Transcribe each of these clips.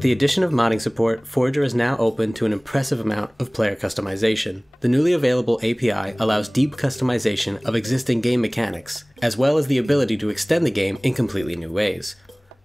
With the addition of modding support, Forager is now open to an impressive amount of player customization. The newly available API allows deep customization of existing game mechanics, as well as the ability to extend the game in completely new ways.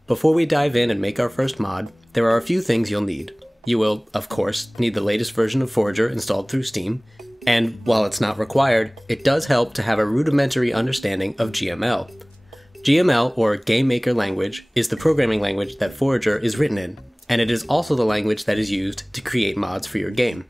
Before we dive in and make our first mod, there are a few things you'll need. You will, of course, need the latest version of Forager installed through Steam, and while it's not required, it does help to have a rudimentary understanding of GML. GML, or Game Maker Language, is the programming language that Forager is written in, and it is also the language that is used to create mods for your game.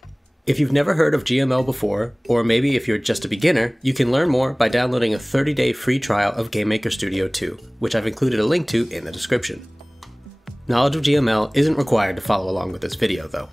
If you've never heard of GML before, or maybe if you're just a beginner, you can learn more by downloading a 30 day free trial of GameMaker Studio 2, which I've included a link to in the description. Knowledge of GML isn't required to follow along with this video though.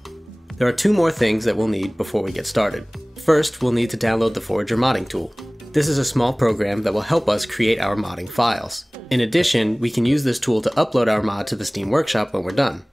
There are two more things that we'll need before we get started. First, we'll need to download the Forager modding tool. This is a small program that will help us create our modding files. In addition, we can use this tool to upload our mod to the Steam Workshop when we're done.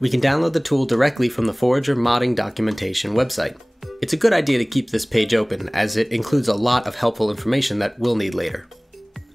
We can download the tool directly from the Forager modding documentation website. It's a good idea to keep this page open as it includes a lot of helpful information that we'll need later.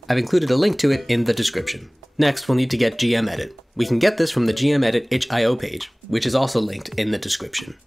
I've included a link to it in the description. Next, we'll need to get GMEdit. We can get this from the GMEdit itch.io page, which is also linked in the description.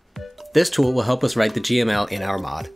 This tool will help us write the GML in our mod.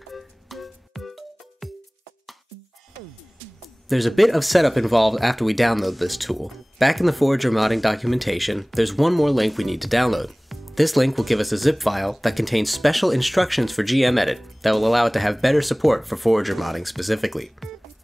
There's a bit of setup involved after we download this tool. Back in the Forager modding documentation, there's one more link we need to download. This link will give us a zip file that contains special instructions for GMEdit that will allow it to have better support for Forager modding specifically.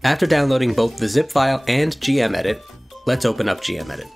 After downloading both the zip file and GMEdit, let's open up GMEdit.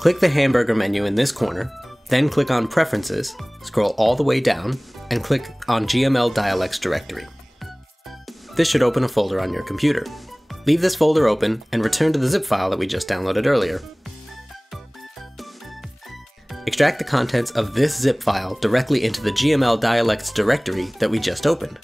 Click the hamburger menu in this corner, then click on Preferences, scroll all the way down, and click on GML Dialects directory. This should open a folder on your computer. Leave this folder open and return to the zip file that we just downloaded earlier. Extract the contents of this zip file directly into the GML Dialects directory that we just opened.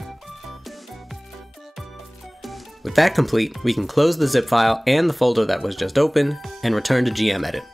With that complete, we can close the zip file and the folder that was just opened and return to GMEdit.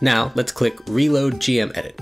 Now let's click Reload GMEdit.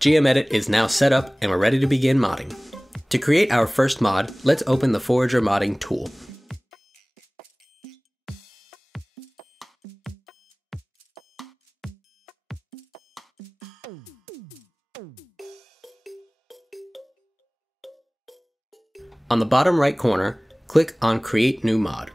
GMEdit is now set up and we're ready to begin modding. To create our first mod, let's open the Forager modding tool. On the bottom right corner, click on Create New Mod.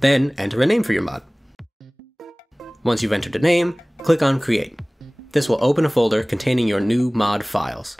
Then enter a name for your mod. Once you've entered a name, click on Create. This will open a folder containing your new mod files.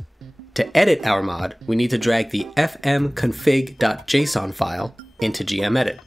To edit our mod, we need to drag the fmconfig.json file into gmedit.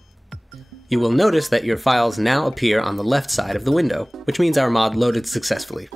You will notice that your files now appear on the left side of the window, which means our mod loaded successfully.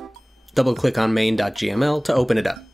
Double click on main.gml to open it up.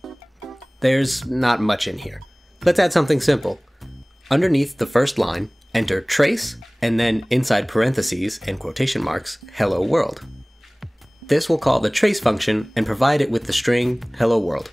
There's not much in here. Let's add something simple. Underneath the first line, enter trace, and then inside parentheses and quotation marks, hello world. This will call the trace function and provide it with the string hello world.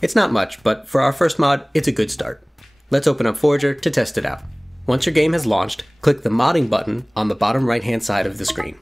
It's not much, but for our first mod, it's a good start. Let's open up Forager to test it out. Once your game has launched, click the modding button on the bottom right hand side of the screen.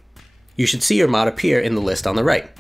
You should see your mod appear in the list on the right.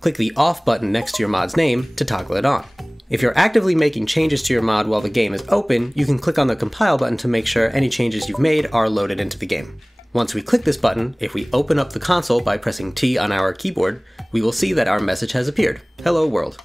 Click the off button next to your mod's name to toggle it on. If you're actively making changes to your mod while the game is open, you can click on the compile button to make sure any changes you've made are loaded into the game. Once we click this button, if we open up the console by pressing T on our keyboard, we will see that our message has appeared. Hello world.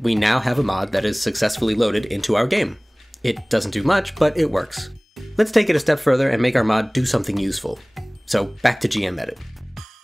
We now have a mod that is successfully loaded into our game. It doesn't do much, but it works. Let's take it a step further and make our mod do something useful. So back to GMEdit.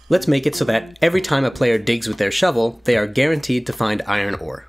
Let's make it so that every time a player digs with their shovel, they are guaranteed to find iron ore.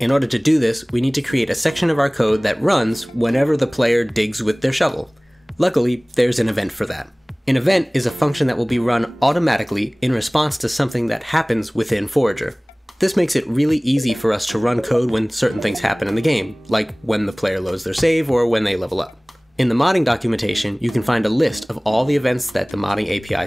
In order to do this, we need to create a section of our code that runs whenever the player digs with their shovel. Luckily, there's an event for that. An event is a function that will be run automatically in response to something that happens within Forager. This makes it really easy for us to run code when certain things happen in the game, like when the player loads their save or when they level up. In the modding documentation, you can find a list of all the events that the modding API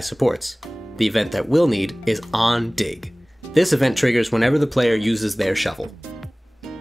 supports. The event that we'll need is onDig. This event triggers whenever the player uses their shovel.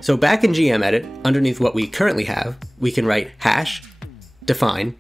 So back in GMEdit, underneath what we currently have, we can write hash, define,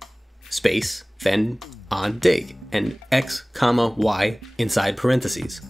space, then on dig, and x comma y inside parentheses.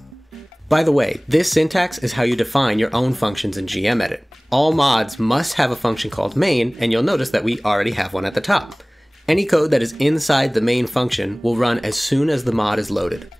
By the way, this syntax is how you define your own functions in GMEdit. All mods must have a function called main, and you'll notice that we already have one at the top. Any code that is inside the main function will run as soon as the mod is loaded.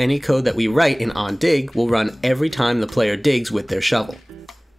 Any code that we write in onDig will run every time the player digs with their shovel.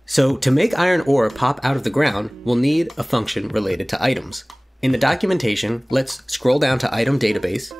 So to make iron ore pop out of the ground, we'll need a function related to items. In the documentation, let's scroll down to item database,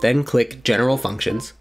then click general functions,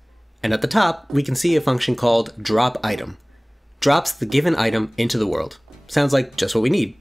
and at the top, we can see a function called drop item. Drops the given item into the world. Sounds like just what we need.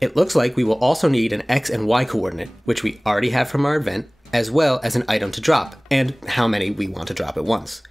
It looks like we will also need an X and Y coordinate, which we already have from our event, as well as an item to drop, and how many we want to drop at once.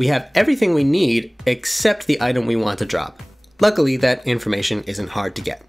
We have everything we need except the item we want to drop. Luckily, that information isn't hard to get.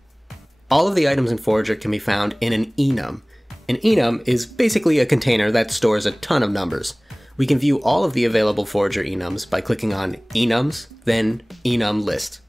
All of the items in Forager can be found in an enum. An enum is basically a container that stores a ton of numbers. We can view all of the available Forager enums by clicking on enums, then enum list.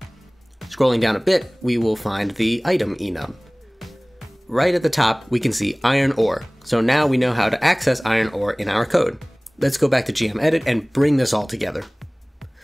Scrolling down a bit, we will find the item enum. Right at the top, we can see iron ore, so now we know how to access iron ore in our code. Let's go back to GM edit and bring this all together.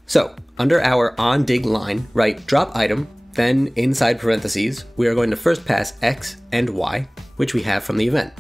So, under our onDig line, write drop item, then inside parentheses, we are going to first pass x and y, which we have from the event.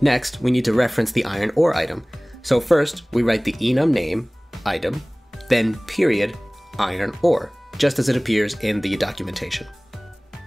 Next, we need to reference the iron ore item. So first, we write the enum name, item, then period, iron ore just as it appears in the documentation.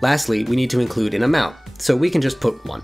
Lastly, we need to include an amount, so we can just put 1.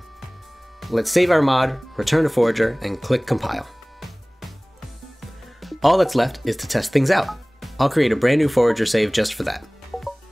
Let's save our mod, return to Forager, and click compile. All that's left is to test things out. I'll create a brand new Forager save just for that.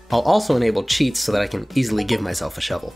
I'll also enable cheats so that I can easily give myself a shovel.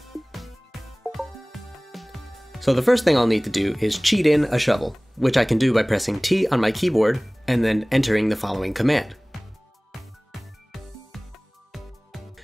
So the first thing I'll need to do is cheat in a shovel, which I can do by pressing T on my keyboard and then entering the following command.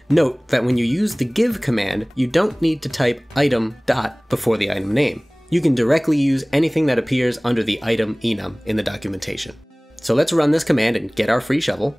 Note that when you use the give command, you don't need to type item dot before the item name. You can directly use anything that appears under the item enum in the documentation. So let's run this command and get our free shovel.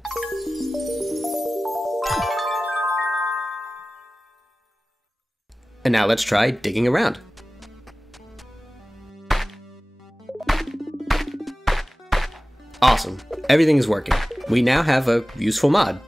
And now let's try digging around. Awesome, everything is working. We now have a useful mod.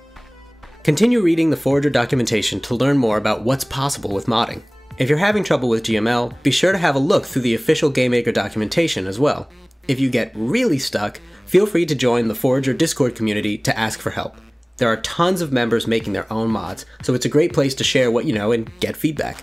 Continue reading the Forager documentation to learn more about what's possible with modding. If you're having trouble with GML, be sure to have a look through the official GameMaker documentation as well. If you get really stuck, feel free to join the Forager Discord community to ask for help. There are tons of members making their own mods, so it's a great place to share what you know and get feedback.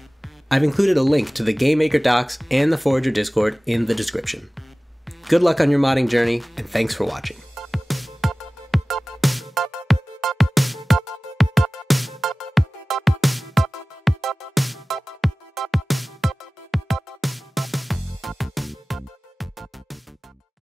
I've included a link to the GameMaker docs and the Forager Discord in the description. Good luck on your modding journey, and thanks for watching.